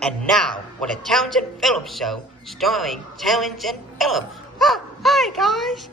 And now, with a Terrance and Phillips show, starring Terrance and Phillips. Oh, hi guys!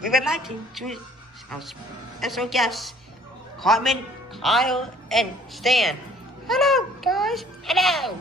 We would like to introduce our special guests, Cartman, Kyle, and Stan. Hello, guys. Hello.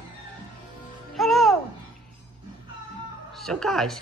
Hello. So, guys,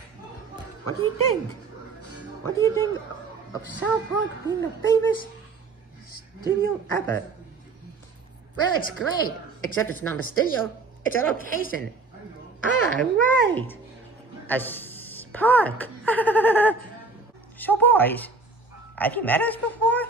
what do you think? What do you think of South Park being the famous studio ever? Well, it's great, except it's not a studio, it's a location. Ah, right. A park. so, boys, have you met us before?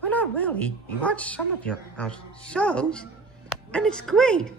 Well, not really. We watched some of your our shows, and it's great.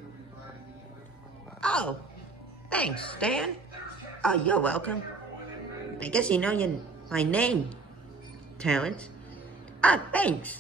Oh, thanks, Stan. Oh, you're welcome. I guess you know your, my name, Talent. Ah, thanks.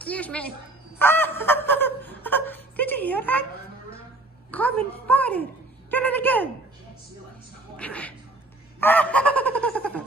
Excuse me. Did you hear that? Cartman farted. Do it again.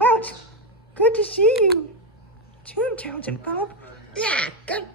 well, it's good to see you. Toon Townsend, Bob. Yeah, good.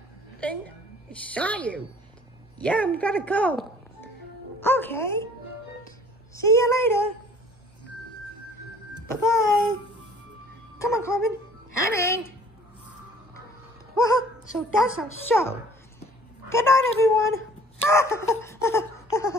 thing I saw you. Yeah, I'm gonna go. Okay. See you later. Bye-bye. Come on, Cartman. So that's our show. Good night, everyone.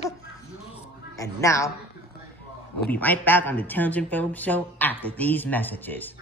and now, we'll be right back on the Terrance and Phillip Show after these messages.